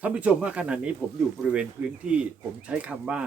ท่านผู้ชมว่าขณะนี้ผมอยู่บริเวณพื้นที่ผมใช้คำว่า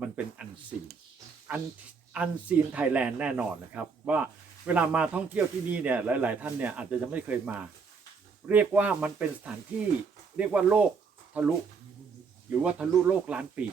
มันเป็นอันซีนอันอันซีนไทยแลนด์แน่นอนนะครับ ว่าเวลามาท่องเที่ยวที่นี่เนี่ยหลาย ๆ ท่านเนี่ยอาจจะยังไม่เคยมา เรียกว่ามันเป็นสถานที่เรียกว่าโลกทะลุ หรือว่าทะลุโลกล้านปี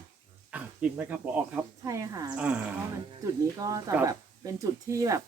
อะจริงไหมครับปอครับ ใช่ค่ะอ่าก็มันจุดนี้ก็จะครับแบบเป็นจุดที่แบบ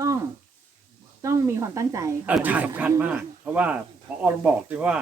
ต้องต้องมีความตั้งใจเออใช่สำคัญมาก เพราะว่าพอลองบอกเลยว่า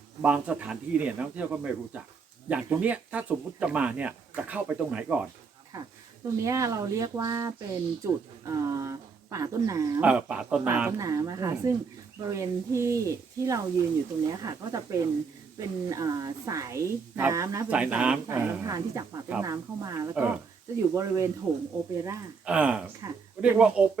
บางสถานที่เนี่ยนักท่องเที่ยวก็ไม่รู้จัก อย่างตรงเนี้ยถ้าสมมุติจะมาเนี่ยจะเข้าไปตรงไหนก่อนค่ะ ตรงเนี้ยเราเรียกว่าเป็นจุดเอ่อป่าต้นน้เออป่าต้นำป่าน้ำต้นน้ำนะคะอืมซึ่งบริเวณที่ที่เรายืนอยู่ตรงเนี้ยค่ะ ก็จะเป็นเป็นเอ่อสายน้ำนะเป็นสายน้ำสายเออลำธารที่จากป่าต้ครันบน้ำเข้ามา แล้วก็เออจะอยู่บริเวณโถงโอเปร่าอ่าค่ะเรียกว่าโอเป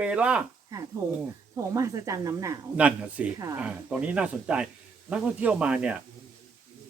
ร่าค่ะโถงอืมโถงมหัศจรรย์น้ำหนาว นั่นน่ะสิค่ะ อ่าตรงนี้น่าสนใจ นักท่องเที่ยวมาเนี่ย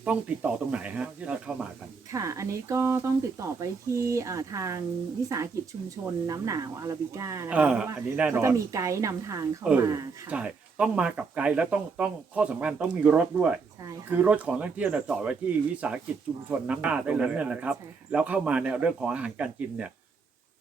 ต้องติดต่อตรงไหนฮะ ที่จะเข้ามากัน ค่ะ อันนี้ก็ต้องติดต่อไปที่อ่าทางวิสาหกิจชุมชนน้ำหนาวอาราบิก้านะเอคะอเพราะว่าอันนี้แน่นเขาอนจะมีไกด์นำทางเข้าเออมาค่ะใช่ต้องมากับไกด์แล้วต้องต้องข้อสำคัญต้องมีรถด้วย ใช่ค่ะคือรถของนักท่องเที่ยวเนี่ยจอดไว้ที่วิสาหกิจชุมชนน้ำหน้าได้เลยเนี่ยนะครับ ใช่ค่ะ แล้วเข้ามาเนี่ยเรื่องของอาหารการกินเนี่ย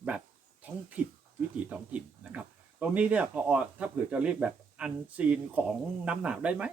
แบบท้องถิ่นวิถีท้องถิ่นนะครับ ตรงนี้เนี่ยพอถ้าเผื่อจะเรียกแบบอันซีนของน้ำหนาวได้ไหม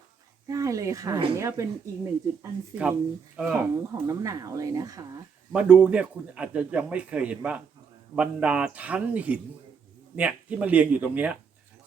ได้เลยค่ะอืมอันนี้ก็เป็นอีกหนึ่งจุดอันซีครับนเออ ของของน้ำหนาวเลยนะคะ มาดูเนี่ยคุณอาจจะยังไม่เคยเห็นว่า บรรดาชั้นหิน เนี่ยที่มันเรียงอยู่ตรงเนี้ย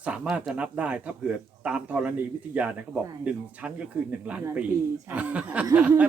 สามารถจะนับได้ถ้าเผื่อตามธรณีวิทยาเนี่ยเขาบอกใช่ หนึ่งชั้นก็คือหนึ่งล้านปีใช่ค่ะ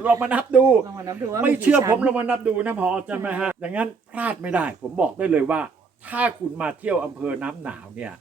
เรามานับดู ลองมานับดูว่าไม่เชื่อกี่ผมชั้นเรามานับดูนะพอใช่ไหมฮะดังนั้นพลาดไม่ได้ ผมบอกได้เลยว่า ถ้าคุณมาเที่ยวอำเภอน้ำหนาวเนี่ย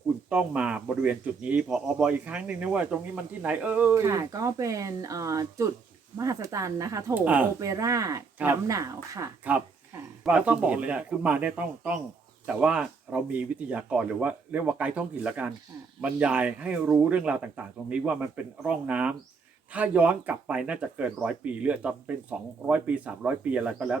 คุณต้องมาบริเวณจุดนี้พออบอกอีกครั้งหนึ่งนะว่าตรงนี้มันที่ไหนเอ้ย ค่ะ ก็เป็นเอ่อจุดมหัศจรรย์นะคะ โถงอ่าโอเปร่าครับ น้ำหนาวค่ะครับค่ะแล้วต้องบอกเลยเนี่ยคุณมาเนี่ยต้องต้อง แต่ว่าเรามีวิทยากรหรือว่าเรียกว่าไกด์ท้องถิ่นละกัน ค่ะ บรรยายให้รู้เรื่องราวต่าง ๆ ตรงนี้ว่ามันเป็นร่องน้ำ ถ้าย้อนกลับไปน่าจะเกินร้อยปีหรืออาจจะเป็น 200 ปี 300 ปีอะไรก็แล้ว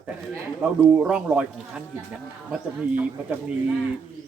แต่ เราดูร่องรอยของชั้นหินเนี่ยมันจะมีมันจะมี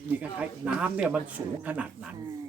มีคล้ายๆน้ำเนี่ยมันสูงขนาดนั้นใช่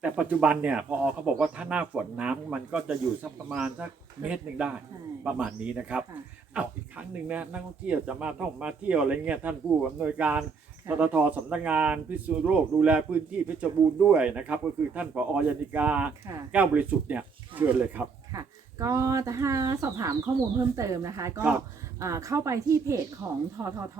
แต่ปัจจุบันเนี่ยพอเขาบอกว่าถ้าหน้าฝนน้ำมันก็จะอยู่สักประมาณสักเมตรหนึ่งได้ใช่ประมาณนี้นะครับค่ะเอาอีกครั้งหนึ่งนะนักท่องเที่ยวจะมาท่องมาเที่ยวอะไรเงี้ยท่านผู้อำนวยการทค่ะททสำนักงานพิษณุโลกดูแลพื้นที่เพชรบูรณ์ด้วยนะครับ ก็คือท่านผอยานิกาค่ะแก้วบริสุทธิ์เนี่ยเชิญเลยครับค่ะก็ถ้าสอบถามข้อมูลเพิ่มเติมนะคะ ก็ครับอ่าเข้าไปที่เพจของททท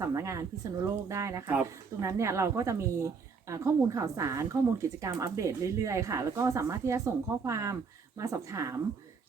สำนักงานพิษณุโลกได้นะคะครับตรงนั้นเนี่ยเราก็จะมีอ่า ข้อมูลข่าวสาร ข้อมูลกิจกรรมอัปเดตเรื่อยๆค่ะ แล้วก็สามารถที่จะส่งข้อความมาสอบถาม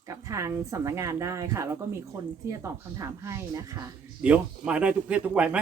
กับทางสำนักงานได้ค่ะ แล้วก็มีคนที่จะตอบคำถามให้นะคะ เดี๋ยวมาได้ทุกเพศทุกวัยไหม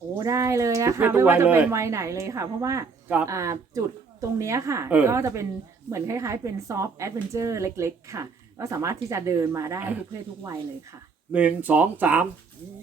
โอ้ได้เลยนะทุกเพศทุคะไม่กวัว่ายจะเป็นเลยวัยไหนเลยค่ะ เพราะว่าครับ อ่าจุดตรงเนี้ยค่ะ เออก็จะเป็นเหมือนคล้ายๆ เป็นซอฟต์แอดเวนเจอร์เล็กๆ ค่ะ ก็สามารถที่จะเดินมาได้ทุกเพศทุกวัยเลยค่ะ หนึ่งสองสาม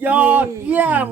ยอดเยี่ยม